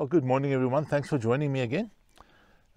Well, good morning everyone. Thanks for joining me again.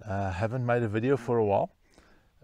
Uh, haven't made a video for a while.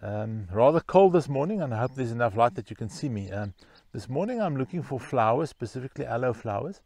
Um, rather cold this morning and I hope there's enough light that you can see me. Um, this morning I'm looking for flowers, specifically aloe flowers.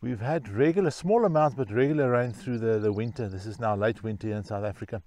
We've had regular, small amounts, but regular rain through the, the winter. This is now late winter in South Africa.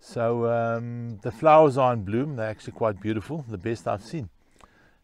So um, the flowers are in bloom. They're actually quite beautiful, the best I've seen.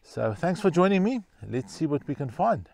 So thanks for joining me. Let's see what we can find.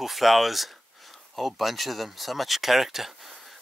Beautiful flowers, a whole bunch of them, so much character.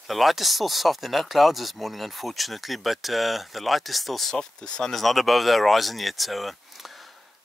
The light is still soft, there are no clouds this morning unfortunately, but uh, the light is still soft. The sun is not above the horizon yet, so uh,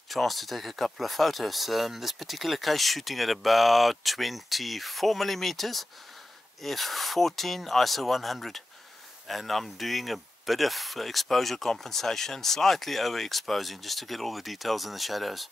chance to take a couple of photos. Um, this particular case shooting at about 24 millimeters, f14 ISO 100, and I'm doing a bit of exposure compensation, slightly overexposing, just to get all the details in the shadows.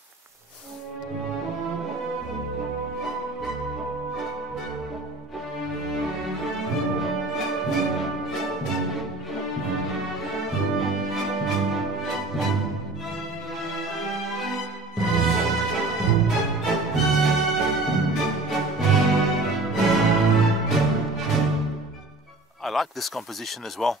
This composition as well.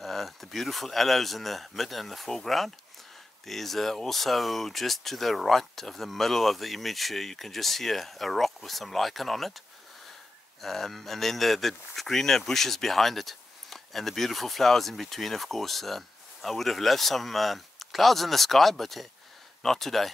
Uh, the beautiful aloes in the mid and the foreground. There's uh, also just to the right of the middle of the image uh, you can just see a, a, rock with some lichen on it. Um, and then the, the greener bushes behind it and the beautiful flowers in between of course. Uh, I would have loved some um, clouds in the sky but uh, not today.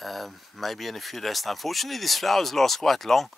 Um, maybe in a few days time. Fortunately these flowers last quite long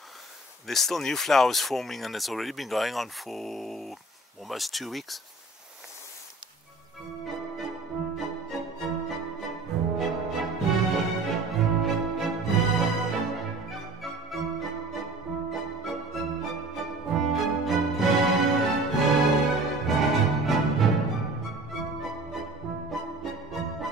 there's still new flowers forming and it's already been going on for almost two weeks.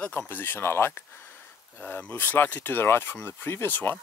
Another composition I like uh, move slightly to the right from the previous one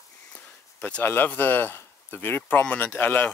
but I love the the very prominent aloe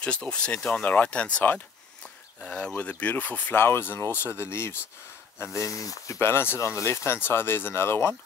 just off center on the right hand side uh, with the beautiful flowers and also the leaves. And then to balance it on the left hand side there's another one.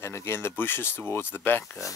And again the bushes towards the back. And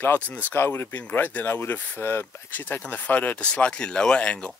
clouds in the sky would have been great. Then I would have uh, actually taken the photo at a slightly lower angle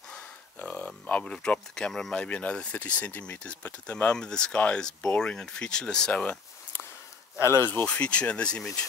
um, I would have dropped the camera maybe another 30 centimeters but at the moment the sky is boring and featureless so uh, aloes will feature in this image.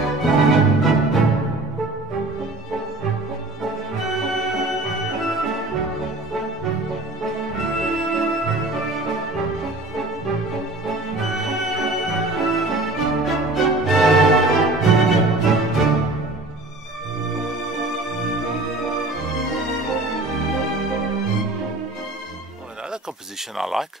Composition I like.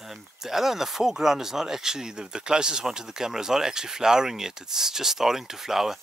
Um, the aloe in the foreground is not actually, the, the closest one to the camera is not actually flowering yet, it's just starting to flower.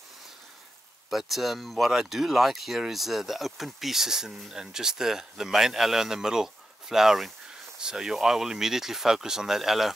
But um, what I do like here is uh, the open pieces and, and just the, the main aloe in the middle flowering. So your eye will immediately focus on that aloe.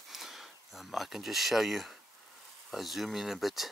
Um, I can just show you, if I zoom in a bit,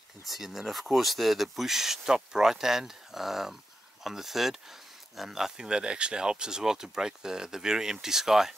you can see. And then of course the, the bush top right hand um, on the third and I think that actually helps as well to break the, the very empty sky.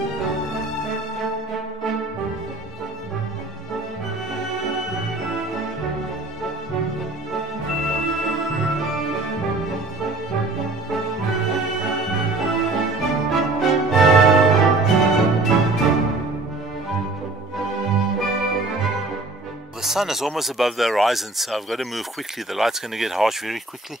Sun is almost above the horizon, so I've got to move quickly. The light's going to get harsh very quickly.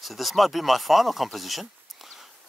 So this might be my final composition.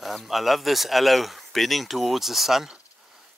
Um, I love this aloe bending towards the sun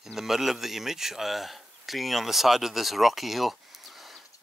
in the middle of the image, uh, clinging on the side of this rocky hill.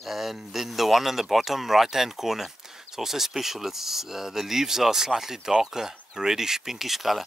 And then the one in the bottom right hand corner, it's also special. It's uh, The leaves are slightly darker, reddish, pinkish color.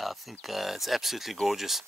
I think uh, it's absolutely gorgeous.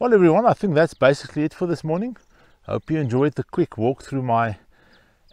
Well everyone, I think that's basically it for this morning. I hope you enjoyed the quick walk through my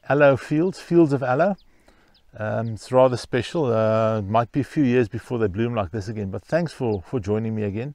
aloe fields, fields of aloe. Um, it's rather special. Uh, it might be a few years before they bloom like this again, but thanks for, for joining me again.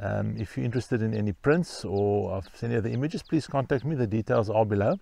Um, if you're interested in any prints or of any other images, please contact me. The details are below.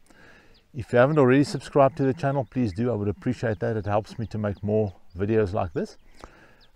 If you haven't already subscribed to the channel, please do. I would appreciate that. It helps me to make more videos like this.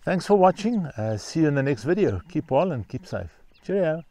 Thanks for watching. Uh, see you in the next video. Keep well and keep safe. Cheerio.